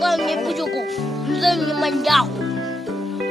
mzange pujuko mzange manjaku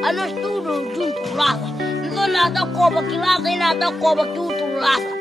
ano estudo junto laza ndo nada koba kilaza ina nada koba kiutu laza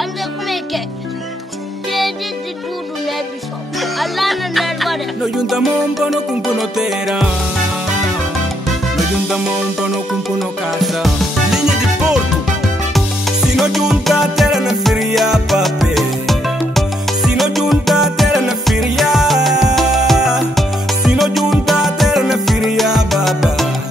ande kumeke jeje de tudo nebiso alana nervare No juntamos un pono con punotera. No juntamos un pono con puno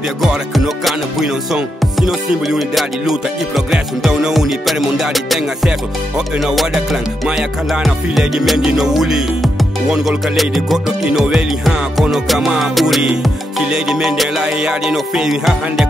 ver agora que não cana bui não são. Sino simboli unidade, luta e progresso Então na unipermundade tem acesso Ou oh, a water clan, maia kalana Filha men mendi no uli. One goal ka lady, goɗɗo ino weli ha kono kama ɓuri Lady mende la yadi no ha hande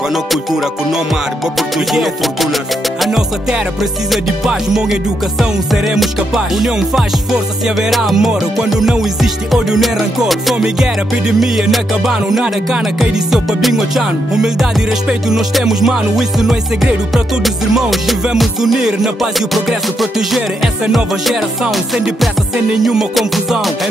pa no cultura ku no mar bo por tu no fortunas. A nossa terra precisa de paz, bom educação, seremos capazes. União faz força se haverá amor. Quando não existe ódio nem rancor. Fome, guerra, epidemia, na cabana, nada cana, cai de seu pabinho chano. Humildade e respeito nós temos, mano. Isso não é segredo para todos os irmãos. Devemos unir na paz e o progresso, proteger essa nova geração. Sem depressa, sem nenhuma confusão. Em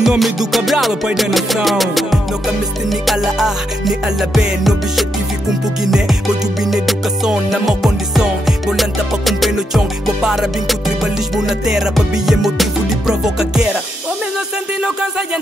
nome do Cabral, pai da nação. No kamiste ni ala A, ni ala B, no objetivo com pugine, bo jubine educação na má condição, bo lanta pa cumprir no chão, bo para bem com o tribalismo na terra, pa bia motivo de provocar guerra. O mesmo senti no cansa de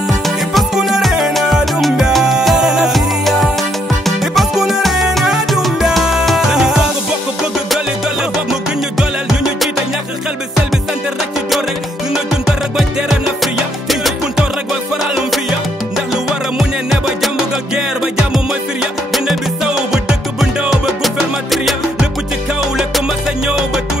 balɓe sante rakki do rek luno jum to rek boy terrain afriya tinɗo punto rek boy foralum fiya ndax lu wara muñe neba jambu ga guerre ba jammu moy firya dina bi saw ba dëkk bu ndaw ba gouffre matériel lépp ci kaw le commencé ñëw ba tout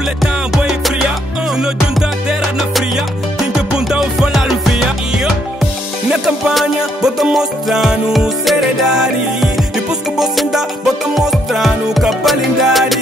na campagna boto mostranu seredari di pusco bosinda boto mostranu capalindari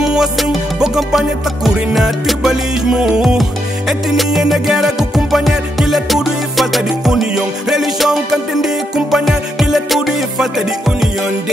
Mesmo assim, boa campanha tá curando tribalismo. Etnia na guerra com companheiro, que é tudo e falta de união. Religião, cantem de companheiro, que é tudo e falta de união. De...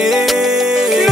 Se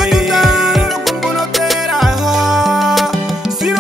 cumpre no terra. Se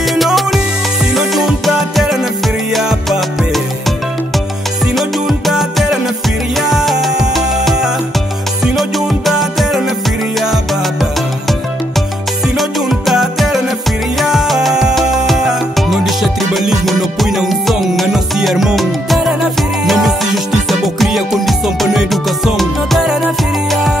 deixa tribalismo, não põe na um som, a não se irmão. Na Não me se justiça, vou criar condição para não educação. na feria,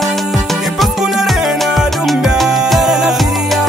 E pasco na na feria.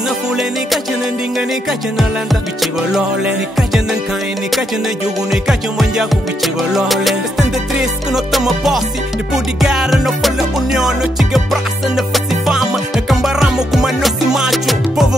Na ni ni kacina lanta bichigo lole ni kacina kai ni kacina jugu ni kacina manjaku bichigo lole Estende triste que no toma posse Depois de guerra no foi la união No chiga braça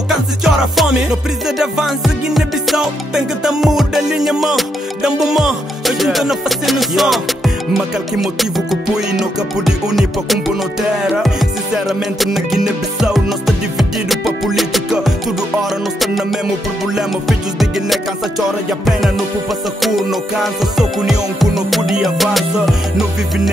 Povo cansa chora fome No precisa de avanço Guiné Bissau Tem que tá muda linha mão Dambo mão Eu junto no fazendo som Macal que motivo que põe no capo de unir para cumprir no terra Sinceramente na Guiné-Bissau nós está dividido para política Tudo hora nós está na mesmo problema Filhos de Guiné cansa, chora e a pena No pupa sacur, no cansa Só com união, com no pude avança No vive na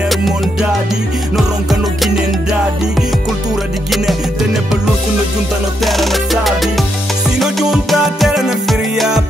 irmandade No ronca no guinendade Cultura de Guiné Tem baluço no junta no terra, não sabe Se não junta terra na feria,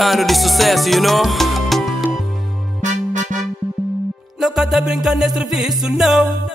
ano de sucesso, you know? Nunca tá brincando de serviço, não.